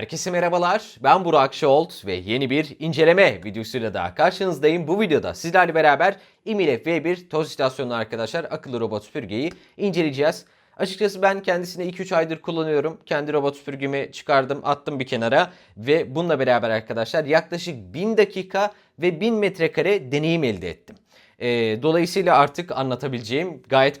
Herkese merhabalar. Ben Burak Şolt ve yeni bir inceleme videosuyla daha karşınızdayım. Bu videoda sizlerle beraber İmilef V1 toz istasyonlu arkadaşlar akıllı robot süpürgeyi inceleyeceğiz. Açıkçası ben kendisini 2-3 aydır kullanıyorum. Kendi robot süpürgemi çıkardım, attım bir kenara ve bununla beraber arkadaşlar yaklaşık 1000 dakika ve 1000 metrekare deneyim elde ettim. Ee, dolayısıyla artık anlatabileceğim gayet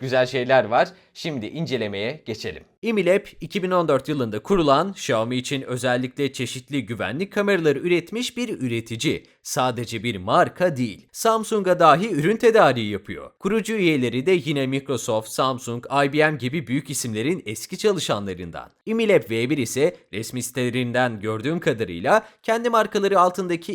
güzel şeyler var. Şimdi incelemeye geçelim. Imilab 2014 yılında kurulan Xiaomi için özellikle çeşitli güvenlik kameraları üretmiş bir üretici. Sadece bir marka değil. Samsung'a dahi ürün tedariği yapıyor. Kurucu üyeleri de yine Microsoft, Samsung, IBM gibi büyük isimlerin eski çalışanlarından. Imilab V1 ise resmi sitelerinden gördüğüm kadarıyla kendi markaları altındaki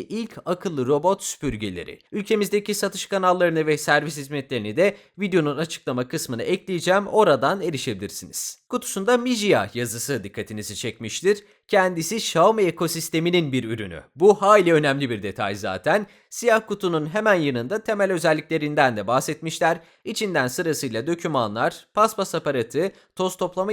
ilk akıllı robot süpürgeleri. Ülkemizdeki satış kanallarını ve servis hizmetlerini de videonun açıklama kısmına ekleyeceğim. Oradan erişebilirsiniz. Kutusunda Mijia yazısı dikkatinizi çekmiştir. Kendisi Xiaomi ekosisteminin bir ürünü. Bu hayli önemli bir detay zaten. Siyah kutunun hemen yanında temel özelliklerinden de bahsetmişler. İçinden sırasıyla dokümanlar, paspas aparatı, toz toplama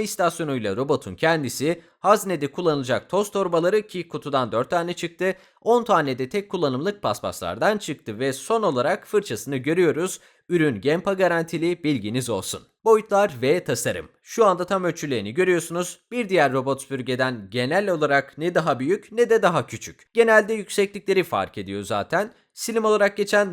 istasyonuyla robotun kendisi, haznede kullanılacak toz torbaları ki kutudan 4 tane çıktı, 10 tane de tek kullanımlık paspaslardan çıktı ve son olarak fırçasını görüyoruz. Ürün Gempa garantili bilginiz olsun. Boyutlar ve tasarım. Şu anda tam ölçülerini görüyorsunuz. Bir diğer robot süpürgeden genel olarak ne daha büyük ne de daha küçük. Genelde yükseklikleri fark ediyor zaten. Slim olarak geçen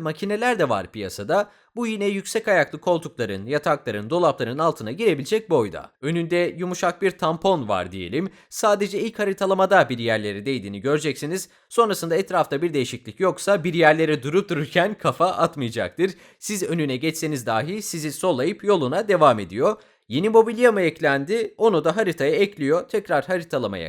makineler de var piyasada. Bu yine yüksek ayaklı koltukların, yatakların, dolapların altına girebilecek boyda. Önünde yumuşak bir tampon var diyelim. Sadece ilk haritalamada bir yerlere değdiğini göreceksiniz. Sonrasında etrafta bir değişiklik yoksa bir yerlere durup dururken kafa atmayacaktır. Siz önüne geçseniz dahi sizi sollayıp yoluna devam ediyor. Yeni mobilya mı eklendi? Onu da haritaya ekliyor. Tekrar haritalamaya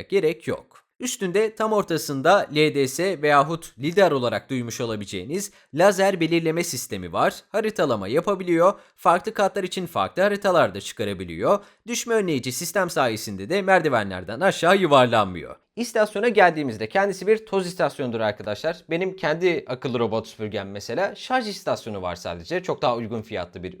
gerek yok. Üstünde tam ortasında LDS veyahut LIDAR olarak duymuş olabileceğiniz lazer belirleme sistemi var. Haritalama yapabiliyor. Farklı katlar için farklı haritalar da çıkarabiliyor. Düşme önleyici sistem sayesinde de merdivenlerden aşağı yuvarlanmıyor. İstasyona geldiğimizde kendisi bir toz istasyonudur arkadaşlar. Benim kendi akıllı robot süpürgem mesela şarj istasyonu var sadece. Çok daha uygun fiyatlı bir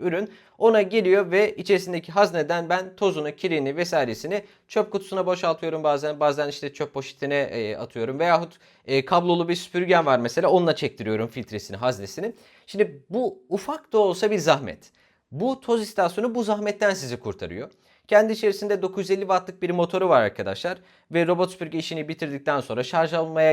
ürün. Ona geliyor ve içerisindeki hazneden ben tozunu, kirini vesairesini çöp kutusuna boşaltıyorum bazen. Bazen işte çöp poşetine e, atıyorum. Veyahut e, kablolu bir süpürgem var mesela onunla çektiriyorum filtresini, haznesini. Şimdi bu ufak da olsa bir zahmet. Bu toz istasyonu bu zahmetten sizi kurtarıyor. Kendi içerisinde 950 wattlık bir motoru var arkadaşlar. Ve robot süpürge işini bitirdikten sonra şarj almaya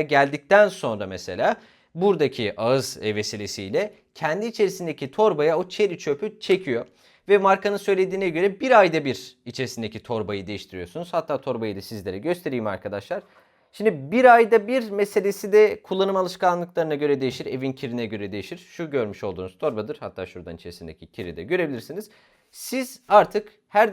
geldikten sonra mesela buradaki ağız e, vesilesiyle kendi içerisindeki torbaya o çeri çöpü çekiyor. Ve markanın söylediğine göre bir ayda bir içerisindeki torbayı değiştiriyorsunuz. Hatta torbayı da sizlere göstereyim arkadaşlar. Şimdi bir ayda bir meselesi de kullanım alışkanlıklarına göre değişir, evin kirine göre değişir. Şu görmüş olduğunuz torbadır. Hatta şuradan içerisindeki kiri de görebilirsiniz. Siz artık her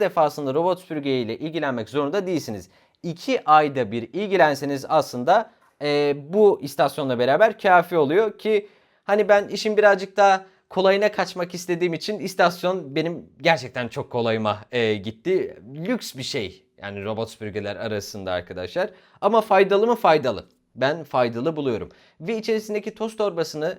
defasında robot süpürge ile ilgilenmek zorunda değilsiniz. 2 ayda bir ilgilenseniz aslında e, bu istasyonla beraber kafi oluyor ki hani ben işin birazcık daha kolayına kaçmak istediğim için istasyon benim gerçekten çok kolayıma e, gitti. Lüks bir şey yani robot süpürgeler arasında arkadaşlar. Ama faydalı mı faydalı. Ben faydalı buluyorum. Ve içerisindeki toz torbasını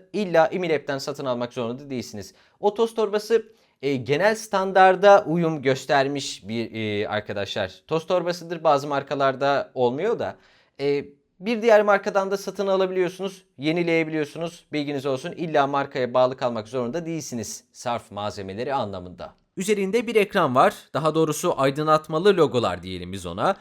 illa Imilab'den satın almak zorunda değilsiniz. O toz torbası e, genel standarda uyum göstermiş bir e, arkadaşlar. Toz torbasıdır bazı markalarda olmuyor da. E, bir diğer markadan da satın alabiliyorsunuz, yenileyebiliyorsunuz. Bilginiz olsun. İlla markaya bağlı kalmak zorunda değilsiniz sarf malzemeleri anlamında. Üzerinde bir ekran var. Daha doğrusu aydınlatmalı logolar diyelim biz ona.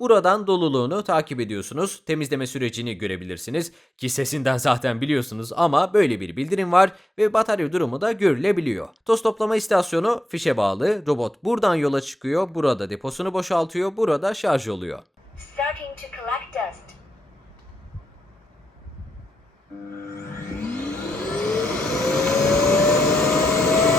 Buradan doluluğunu takip ediyorsunuz. Temizleme sürecini görebilirsiniz. Ki sesinden zaten biliyorsunuz ama böyle bir bildirim var ve batarya durumu da görülebiliyor. Toz toplama istasyonu fişe bağlı. Robot buradan yola çıkıyor. Burada deposunu boşaltıyor. Burada şarj oluyor. Starting to collect dust.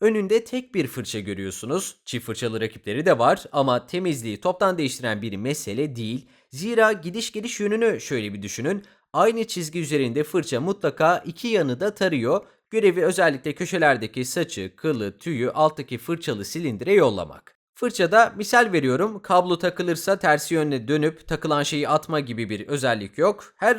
Önünde tek bir fırça görüyorsunuz. Çift fırçalı rakipleri de var ama temizliği toptan değiştiren bir mesele değil. Zira gidiş geliş yönünü şöyle bir düşünün. Aynı çizgi üzerinde fırça mutlaka iki yanı da tarıyor. Görevi özellikle köşelerdeki saçı, kılı, tüyü alttaki fırçalı silindire yollamak. Fırçada misal veriyorum kablo takılırsa tersi yönüne dönüp takılan şeyi atma gibi bir özellik yok. Her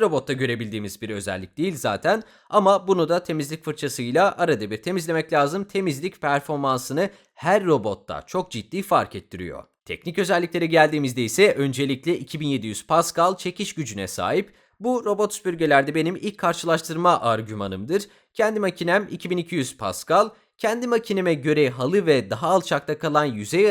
robotta görebildiğimiz bir özellik değil zaten ama bunu da temizlik fırçasıyla arada bir temizlemek lazım. Temizlik performansını her robotta çok ciddi fark ettiriyor. Teknik özelliklere geldiğimizde ise öncelikle 2700 Pascal çekiş gücüne sahip. Bu robot süpürgelerde benim ilk karşılaştırma argümanımdır. Kendi makinem 2200 Pascal, kendi makineme göre halı ve daha alçakta kalan yüzey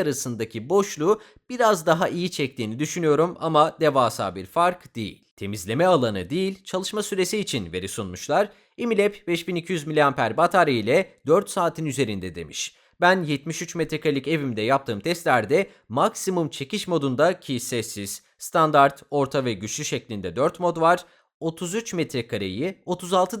arasındaki boşluğu biraz daha iyi çektiğini düşünüyorum ama devasa bir fark değil. Temizleme alanı değil, çalışma süresi için veri sunmuşlar. Imilab 5200 mAh batarya ile 4 saatin üzerinde demiş. Ben 73 metrekarelik evimde yaptığım testlerde maksimum çekiş modunda ki sessiz, standart, orta ve güçlü şeklinde 4 mod var. 33 metrekareyi 36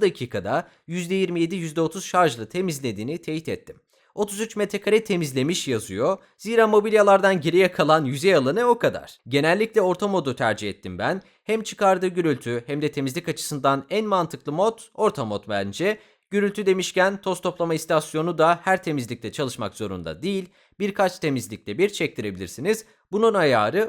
dakikada %27-%30 şarjla temizlediğini teyit ettim. 33 metrekare temizlemiş yazıyor. Zira mobilyalardan geriye kalan yüzey alanı o kadar. Genellikle orta modu tercih ettim ben. Hem çıkardığı gürültü hem de temizlik açısından en mantıklı mod orta mod bence. Gürültü demişken toz toplama istasyonu da her temizlikte çalışmak zorunda değil. Birkaç temizlikte bir çektirebilirsiniz. Bunun ayarı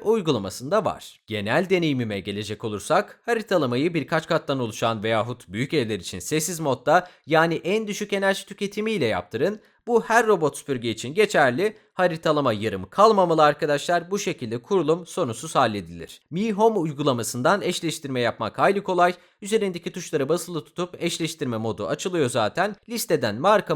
uygulamasında var. Genel deneyimime gelecek olursak haritalamayı birkaç kattan oluşan veyahut büyük evler için sessiz modda yani en düşük enerji tüketimiyle yaptırın. Bu her robot süpürge için geçerli. Haritalama yarım kalmamalı arkadaşlar. Bu şekilde kurulum sorunsuz halledilir. Mi Home uygulamasından eşleştirme yapmak hayli kolay. Üzerindeki tuşlara basılı tutup eşleştirme modu açılıyor zaten. Listeden marka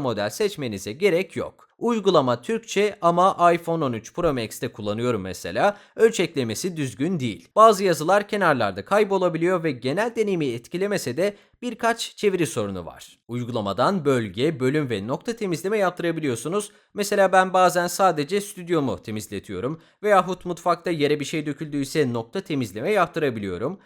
model seçmenize gerek yok. Uygulama Türkçe ama iPhone 13 Pro Max'te kullanıyorum mesela. Ölçeklemesi düzgün değil. Bazı yazılar kenarlarda kaybolabiliyor ve genel deneyimi etkilemese de birkaç çeviri sorunu var. Uygulamadan bölge, bölüm ve nokta temizleme yaptırabiliyorsunuz. Mesela ben bazen sadece stüdyomu temizletiyorum veyahut mutfakta yere bir şey döküldüyse nokta temizleme yaptırabiliyorum.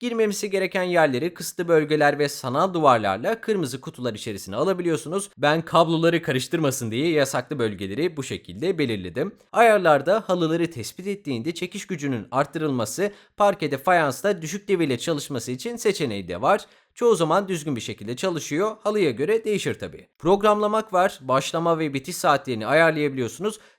Girmemesi gereken yerleri kısıtlı bölgeler ve sanal duvarlarla kırmızı kutular içerisine alabiliyorsunuz. Ben kabloları karıştırmasın diye yasaklı bölgeleri bu şekilde belirledim. Ayarlarda halıları tespit ettiğinde çekiş gücünün arttırılması, parkede fayansla düşük devirle çalışması için seçeneği de var. Çoğu zaman düzgün bir şekilde çalışıyor. Halıya göre değişir tabi. Programlamak var. Başlama ve bitiş saatlerini ayarlayabiliyorsunuz.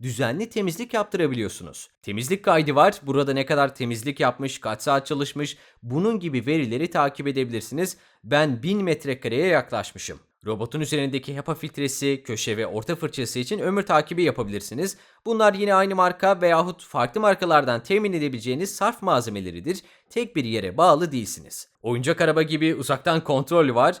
Düzenli temizlik yaptırabiliyorsunuz. Temizlik kaydı var. Burada ne kadar temizlik yapmış, kaç saat çalışmış bunun gibi verileri takip edebilirsiniz. Ben 1000 metrekareye yaklaşmışım. Robotun üzerindeki HEPA filtresi, köşe ve orta fırçası için ömür takibi yapabilirsiniz. Bunlar yine aynı marka veyahut farklı markalardan temin edebileceğiniz sarf malzemeleridir. Tek bir yere bağlı değilsiniz. Oyuncak araba gibi uzaktan kontrol var.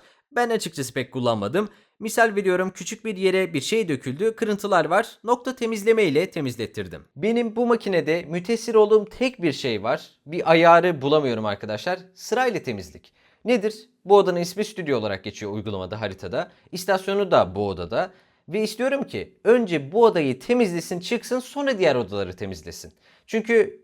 Ben açıkçası pek kullanmadım. Misal veriyorum küçük bir yere bir şey döküldü, kırıntılar var. Nokta temizleme ile temizlettirdim. Benim bu makinede mütesir olduğum tek bir şey var. Bir ayarı bulamıyorum arkadaşlar. Sırayla temizlik. Nedir? Bu odanın ismi stüdyo olarak geçiyor uygulamada haritada. İstasyonu da bu odada. Ve istiyorum ki önce bu odayı temizlesin çıksın sonra diğer odaları temizlesin. Çünkü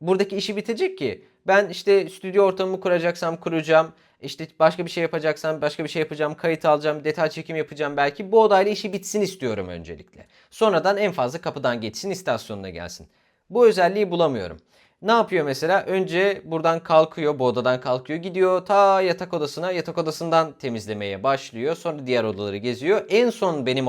buradaki işi bitecek ki ben işte stüdyo ortamımı kuracaksam kuracağım. İşte başka bir şey yapacaksam başka bir şey yapacağım. Kayıt alacağım, detay çekim yapacağım belki. Bu odayla işi bitsin istiyorum öncelikle. Sonradan en fazla kapıdan geçsin istasyonuna gelsin. Bu özelliği bulamıyorum. Ne yapıyor mesela? Önce buradan kalkıyor, bu odadan kalkıyor, gidiyor ta yatak odasına, yatak odasından temizlemeye başlıyor. Sonra diğer odaları geziyor. En son benim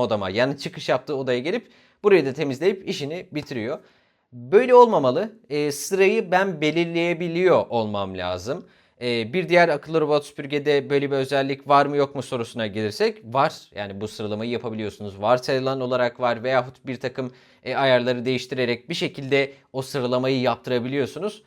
odama yani çıkış yaptığı odaya gelip burayı da temizleyip işini bitiriyor. Böyle olmamalı. E, sırayı ben belirleyebiliyor olmam lazım. E, bir diğer akıllı robot süpürgede böyle bir özellik var mı yok mu sorusuna gelirsek var. Yani bu sıralamayı yapabiliyorsunuz. Varsayılan olarak var veyahut bir takım e, ayarları değiştirerek bir şekilde o sıralamayı yaptırabiliyorsunuz.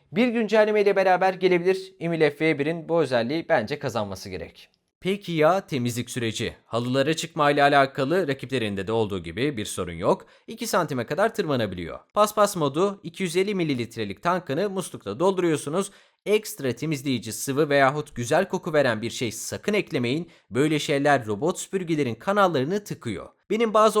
Bir güncelleme ile beraber gelebilir. Imilef V1'in bu özelliği bence kazanması gerek. Peki ya temizlik süreci? Halılara çıkma ile alakalı rakiplerinde de olduğu gibi bir sorun yok. 2 santime kadar tırmanabiliyor. Paspas modu 250 mililitrelik tankını muslukla dolduruyorsunuz. Ekstra temizleyici sıvı veyahut güzel koku veren bir şey sakın eklemeyin. Böyle şeyler robot süpürgelerin kanallarını tıkıyor. Benim bazı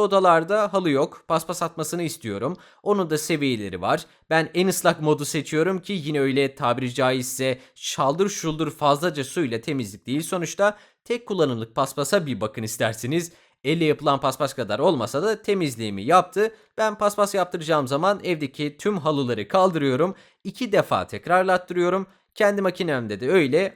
odalarda halı yok. Paspas atmasını istiyorum. Onun da seviyeleri var. Ben en ıslak modu seçiyorum ki yine öyle tabiri caizse şaldır şuldur fazlaca suyla temizlik değil sonuçta. Tek kullanımlık paspasa bir bakın isterseniz. Elle yapılan paspas kadar olmasa da temizliğimi yaptı. Ben paspas yaptıracağım zaman evdeki tüm halıları kaldırıyorum. iki defa tekrarlattırıyorum. Kendi makinemde de öyle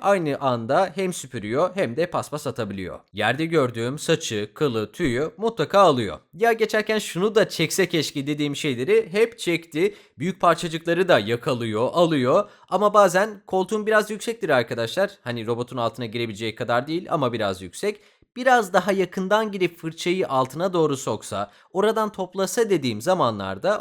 aynı anda hem süpürüyor hem de paspas atabiliyor. Yerde gördüğüm saçı, kılı, tüyü mutlaka alıyor. Ya geçerken şunu da çekse keşke dediğim şeyleri hep çekti. Büyük parçacıkları da yakalıyor, alıyor. Ama bazen koltuğum biraz yüksektir arkadaşlar. Hani robotun altına girebileceği kadar değil ama biraz yüksek biraz daha yakından girip fırçayı altına doğru soksa, oradan toplasa dediğim zamanlarda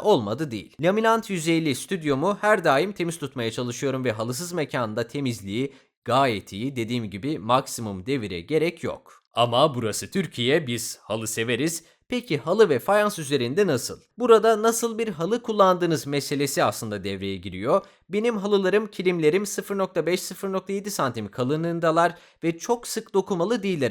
olmadı değil. Laminant yüzeyli stüdyomu her daim temiz tutmaya çalışıyorum ve halısız mekanda temizliği gayet iyi. Dediğim gibi maksimum devire gerek yok. Ama burası Türkiye, biz halı severiz. Peki halı ve fayans üzerinde nasıl? Burada nasıl bir halı kullandığınız meselesi aslında devreye giriyor. Benim halılarım, kilimlerim 0.5-0.7 santim kalınlığındalar ve çok sık dokumalı değiller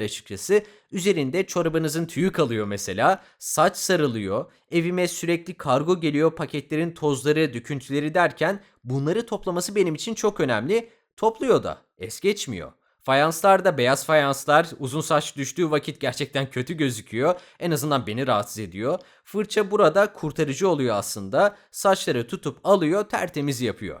açıkçası. Üzerinde çorabınızın tüyü kalıyor mesela, saç sarılıyor, evime sürekli kargo geliyor, paketlerin tozları, döküntüleri derken bunları toplaması benim için çok önemli. Topluyor da, es geçmiyor. Fayanslarda beyaz fayanslar uzun saç düştüğü vakit gerçekten kötü gözüküyor. En azından beni rahatsız ediyor. Fırça burada kurtarıcı oluyor aslında. Saçları tutup alıyor, tertemiz yapıyor.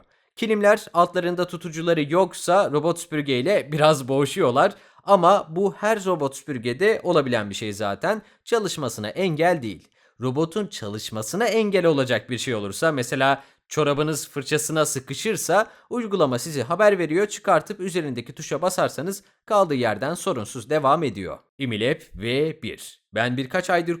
Kilimler altlarında tutucuları yoksa robot süpürgeyle biraz boğuşuyorlar. Ama bu her robot süpürgede olabilen bir şey zaten. Çalışmasına engel değil. Robotun çalışmasına engel olacak bir şey olursa mesela çorabınız fırçasına sıkışırsa uygulama size haber veriyor çıkartıp üzerindeki tuşa basarsanız kaldığı yerden sorunsuz devam ediyor. Imilep V1 Ben birkaç aydır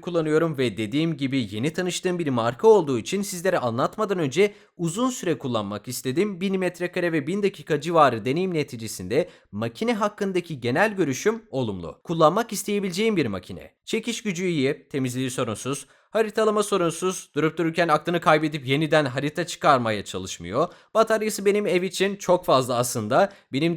kullanıyorum ve dediğim gibi yeni tanıştığım bir marka olduğu için sizlere anlatmadan önce uzun süre kullanmak istedim. 1000 metrekare ve 1000 dakika civarı deneyim neticesinde makine hakkındaki genel görüşüm olumlu. Kullanmak isteyebileceğim bir makine. Çekiş gücü iyi, temizliği sorunsuz, Haritalama sorunsuz, durup dururken aklını kaybedip yeniden harita çıkarmaya çalışmıyor. Bataryası benim ev için çok fazla aslında. Benim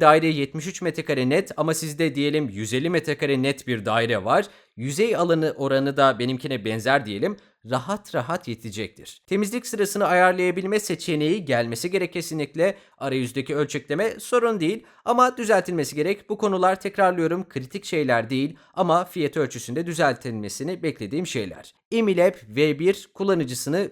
daire 73 metrekare net ama sizde diyelim 150 metrekare net bir daire var. Yüzey alanı oranı da benimkine benzer diyelim. Rahat rahat yetecektir. Temizlik sırasını ayarlayabilme seçeneği gelmesi gerek kesinlikle. Arayüzdeki ölçekleme sorun değil ama düzeltilmesi gerek. Bu konular tekrarlıyorum kritik şeyler değil ama fiyat ölçüsünde düzeltilmesini beklediğim şeyler. Emilab V1 kullanıcısını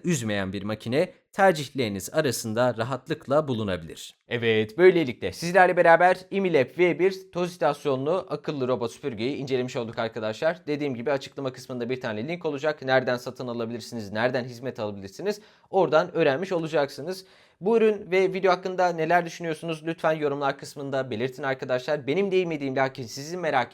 üzmeyen bir makine tercihleriniz arasında rahatlıkla bulunabilir. Evet, böylelikle sizlerle beraber Imilab V1 toz istasyonlu akıllı robot süpürgeyi incelemiş olduk arkadaşlar. Dediğim gibi açıklama kısmında bir tane link olacak. Nereden satın alabilirsiniz, nereden hizmet alabilirsiniz oradan öğrenmiş olacaksınız. Bu ürün ve video hakkında neler düşünüyorsunuz? Lütfen yorumlar kısmında belirtin arkadaşlar. Benim değinmediğim lakin sizin merak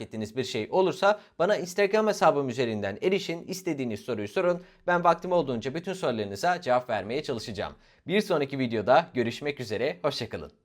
ettiğiniz bir şey olursa bana Instagram hesabım üzerinden erişin. istediğiniz soruyu sorun. Ben vaktim olduğunca bütün sorularınıza cevap vermeye çalışacağım. Bir sonraki videoda görüşmek üzere. Hoşçakalın.